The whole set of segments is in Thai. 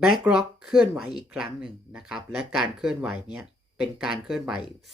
แบ็กร็อกเคลื่อนไหวอีกครั้งหนึ่งนะครับ และการเคลื่อนไหวเนี้ยเป็นการเคลื่อนไหว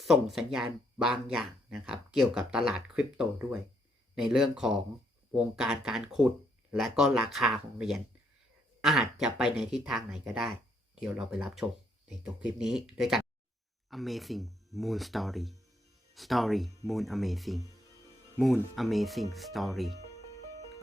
ส่งสัญญาณบางอย่างนะครับ เกี่ยวกับตลาดคริปโตด้วย ในเรื่องของวงการการขุดและก็ราคาของเหรียญอาจจะไปในทิศทางไหนก็ได้ เดี๋ยวเราไปรับชมในตัวคลิปนี้ด้วยกัน Amazing Moon Story Story Moon Amazing Moon Amazing Story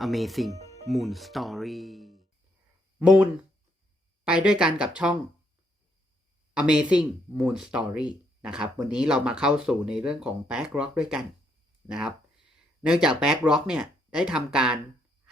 Amazing Moon Story Moon ไป ด้วยกันกับช่อง Amazing Moon Story นะครับ วันนี้เรามาเข้าสู่ในเรื่องของ Back Rock ด้วยกันนะครับ เนื่องจาก Back Rock เนี่ย ได้ทำการ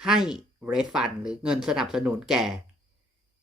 ให้เรฟันหรือเงินสนับสนุนแก่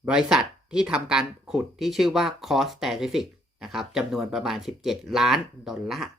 บริษัทที่ทำการขุดที่ชื่อว่า Cost Pacific นะครับจำนวนประมาณ 17 ล้านดอลลาร์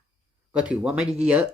ก็ถือว่าไม่ได้เยอะ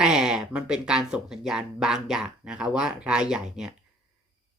แต่มันเป็นการส่งสัญญาณบางอย่างนะครับว่ารายใหญ่เนี่ย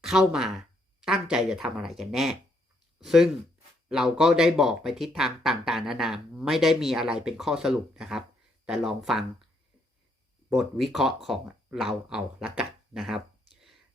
เข้ามา ตั้งใจจะทำอะไรกันแน่ ซึ่งเราก็ได้บอกไปทิศทางต่างๆ นานาไม่ได้มีอะไรเป็นข้อสรุปนะครับ แต่ลองฟังบทวิเคราะห์ของเราเอาละกันนะครับ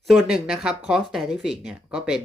ส่วนหนึ่งนะครับ Cost Scientific เนี่ยก็เป็น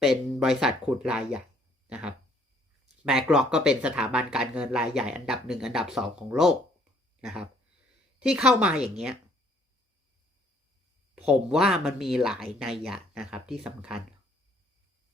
เป็นบริษัทขุดรายใหญ่นะครับแมกล็อกก็เป็นสถาบันการเงินรายใหญ่อันดับหนึ่งอันดับสองของโลกนะครับ ที่เข้ามาอย่างเงี้ย ผมว่ามันมีหลายนัยยะนะครับที่สำคัญ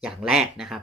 อย่างแรกนะครับ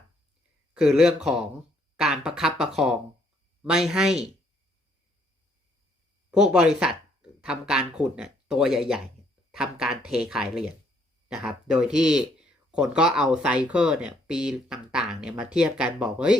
คือเรื่องของการประคับประคองไม่ให้ พวกบริษัททำการขุดเนี่ยตัวใหญ่ ๆทำการเทขายเหรียญนะครับ โดยที่คนก็เอาไซเคิลเนี่ย ปีต่างๆ เนี่ยมาเทียบกันบอกเฮ้ย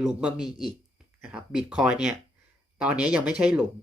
หลุมมันมีอีกนะครับบิตคอยเนี่ย ตอนนี้ยังไม่ใช่หลุม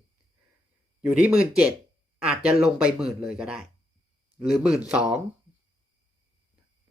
อยู่ที่หมื่นเจ็ดอาจจะลงไปหมื่นเลยก็ได้ หรือหมื่นสอง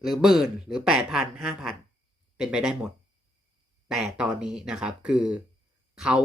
หรือหมื่นหรือแปดพันห้าพันเป็นไปได้หมด แต่ตอนนี้นะครับคือเขา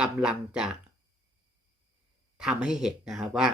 กำลังจะทำให้เห็นนะครับว่า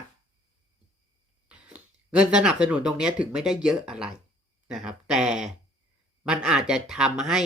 เงินสนับสนุนตรงนี้ถึงไม่ได้เยอะอะไรนะครับ แต่มันอาจจะทำให้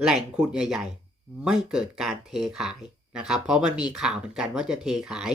แหล่งขุดใหญ่ ๆ ไม่เกิดการเทขายนะครับ เพราะมันมีข่าวเหมือนกันว่าจะเทขาย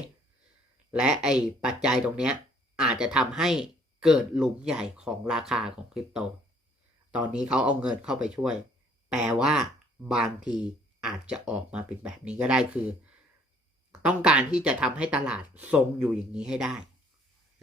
และไอ้ปัจจัยตรงนี้ อาจจะทำให้เกิดหลุมใหญ่ของราคาของคริปโต ตอนนี้เขาเอาเงินเข้าไปช่วย แปลว่าบางทีอาจจะออกมาเป็นแบบนี้ก็ได้คือ ต้องการที่จะทำให้ตลาดทรงอยู่อย่างนี้ให้ได้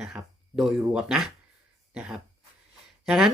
นะครับ โดยรวมนะนะครับ ฉะนั้น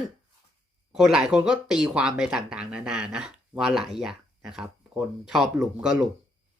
คนหลายคนก็ตีความไปต่างๆ นานานะว่าหลายอย่างนะครับ คนชอบหลุมก็หลุม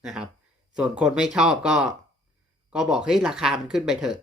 นะครับ ส่วนคนไม่ชอบก็ ก็บอกเฮ้ยราคามันขึ้นไปเถอะ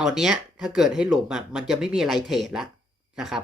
ตอนนี้ถ้าเกิดให้หลุมอะมันจะไม่มีอะไรเทรดแล้วนะครับ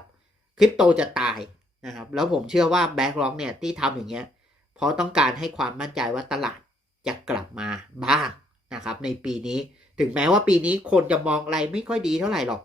คริปโตจะตายนะครับแล้วผมเชื่อว่าแบ็กล็อกเนี่ยที่ทำอย่างเงี้ยเพราะต้องการให้ความมั่นใจว่าตลาดจะกลับมาบ้างนะครับในปีนี้ถึงแม้ว่าปีนี้คนจะมองอะไรไม่ค่อยดีเท่าไหร่หรอก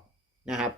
นะครับ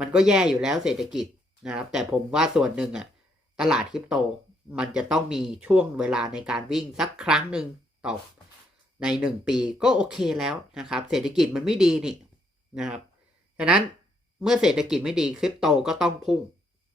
มันก็แย่อยู่แล้วเศรษฐกิจนะครับแต่ผมว่าส่วนหนึ่งอะตลาดคริปโตมันจะต้องมีช่วงเวลาในการวิ่งสักครั้งหนึ่งต่อในหนึ่งปีก็โอเคแล้วนะครับ เศรษฐกิจมันไม่ดีนี่ นะครับฉะนั้นเมื่อเศรษฐกิจไม่ดีคริปโตก็ต้องพุ่ง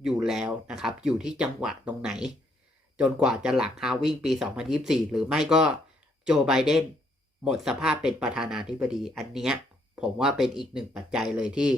อยู่แล้วนะครับ อยู่ที่จังหวะตรงไหน จนกว่าจะหลักฮาวิ่งปี 2024 หรือไม่ก็โจไบเดนหมดสภาพเป็นประธานาธิบดี อันเนี้ยผมว่าเป็นอีกหนึ่งปัจจัยเลยที่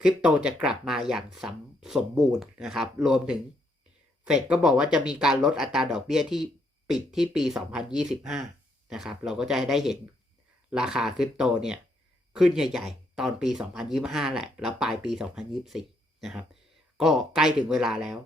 คริปโตจะกลับมาอย่างสมสมบูรณ์นะครับ รวมถึงเฟดก็บอกว่าจะมีการลดอัตราดอกเบี้ยที่ปิดที่ปี 2025 นะครับ เราก็จะได้เห็นราคาคริปโตเนี่ย ขึ้นใหญ่ ๆ ตอนปี 2025 แหละ แล้วปลายปี 2024 นะครับ ก็ใกล้ถึงเวลาแล้ว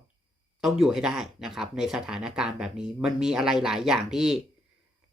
ต้องอยู่ให้ได้นะครับ ในสถานการณ์แบบนี้ มันมีอะไรหลายอย่างที่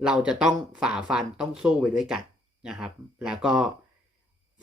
เราจะต้องฝ่าฟันต้องสู้ไปด้วยกันนะครับ แล้วก็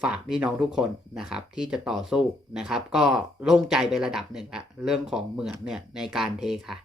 ฝากพี่น้องทุกคนนะครับ ที่จะต่อสู้นะครับ ก็โล่งใจไประดับหนึ่งละเรื่องของเหมืองเนี่ยในการเทค่ะ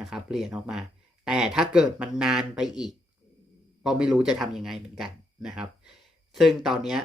นะครับเปลี่ยนออกมา แต่ถ้าเกิดมันนานไปอีก ก็ไม่รู้จะทำยังไงเหมือนกันนะครับ ซึ่งตอนนี้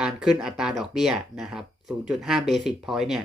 การขึ้นอัตราดอกเบี้ยนะครับ 0.5 basic point เนี่ย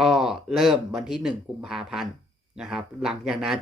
ก็เริ่มวันที่ 1 กุมภาพันธ์นะครับ หลังจากนั้น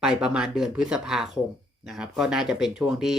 ไปประมาณเดือนพฤษภาคมนะครับ ก็น่าจะเป็นช่วงที่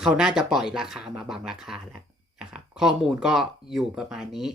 เขาน่าจะปล่อยราคามาบางราคาแล้วนะครับ ข้อมูลก็อยู่ประมาณนี้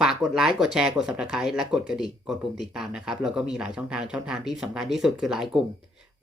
ฝากกดไลค์ กดแชร์ กด subscribe และกดกระดิ่ง กดปุ่มติดตามนะครับแล้วก็มีหลายช่องทาง ช่องทางที่สำคัญที่สุดคือไลน์กลุ่ม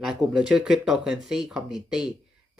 ไลน์กลุ่มเราชื่อ Cryptocurrency Community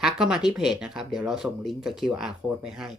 ทักเข้ามาที่เพจนะครับ เดี๋ยวเราส่งลิงก์กับ QR code ไปให้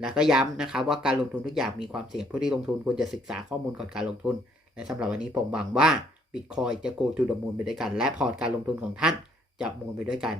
แล้วก็ย้ำนะครับ ว่าการลงทุนทุกอย่างมีความเสี่ยงผู้ที่ลงทุนควรจะศึกษาข้อมูลก่อนการลงทุน และสำหรับวันนี้ผมหวังว่า Bitcoin จะ go to the moon ไปด้วยกัน และพอร์ตการลงทุนของท่านจะมูลไปด้วยกัน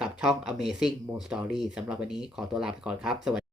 กับช่อง Amazing Moon Story สำหรับวันนี้ขอตัวลาไปก่อนครับสวัสดี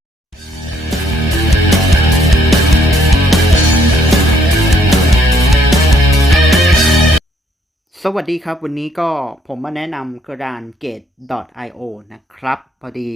สวัสดีครับ วันนี้ก็ผมมาแนะนำกระดาน Gate.io นะครับ พอดี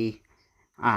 อ่า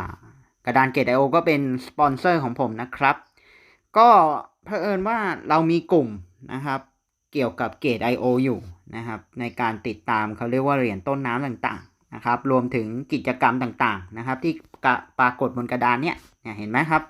กระดาน Gate.io ก็เป็นสปอนเซอร์ของผมนะครับ ก็เผอิญว่าเรามีกลุ่มนะครับ เกี่ยวกับ Gate.io อยู่นะครับ ในการติดตามเขาเรียกว่าเหรียญต้นน้ำต่างๆนะครับ รวมถึงกิจกรรมต่างๆนะครับ ที่ปรากฏบนกระดานเนี่ยเนี่ยเห็นไหมครับ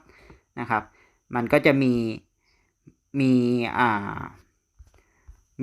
นะครับ มันก็จะมีมีอ่า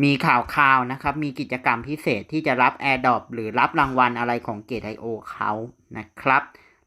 มีข่าวข่าวนะครับ มีกิจกรรมพิเศษที่จะรับ AirDrop หรือรับรางวัลอะไรของ Gate.io เขานะครับ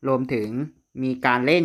รวมถึงมีการเล่น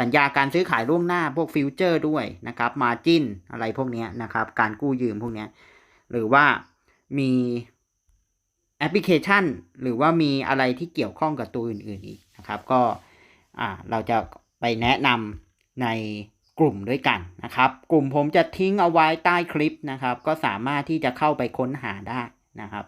สัญญาการซื้อขายล่วงหน้าพวกฟิวเจอร์ด้วยนะครับมาจินอะไรพวกนี้นะครับ การกู้ยืมพวกนี้หรือว่ามีแอปพลิเคชัน หรือว่ามีอะไรที่เกี่ยวข้องกับตัวอื่นๆอีกนะครับ ก็เราจะไปแนะนำใน กลุ่มด้วยกันนะครับ กลุ่มผมจะทิ้งเอาไว้ใต้คลิปนะครับ ก็สามารถที่จะเข้าไปค้นหาได้นะครับ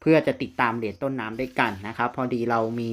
เพื่อจะติดตามเหรียญต้นน้ำด้วยกันนะครับ พอดีเรามี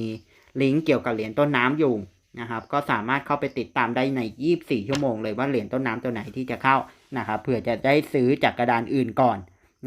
ลิงก์เกี่ยวกับเหรียญต้นน้ำอยู่นะครับ ก็สามารถเข้าไปติดตามได้ใน 24 ชั่วโมงเลยว่าเหรียญต้นน้ำตัวไหนที่จะเข้านะครับเผื่อจะได้ซื้อจากกระดานอื่นก่อน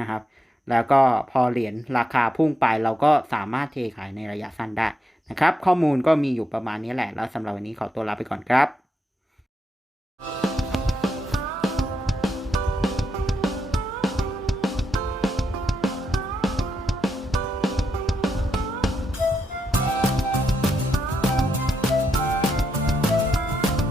นะครับ แล้วก็พอเหรียญราคาพุ่งไปเราก็สามารถเทขายในระยะสั้นได้นะครับ ข้อมูลก็มีอยู่ประมาณนี้แหละแล้วสำหรับวันนี้ขอตัวลาไปก่อนครับ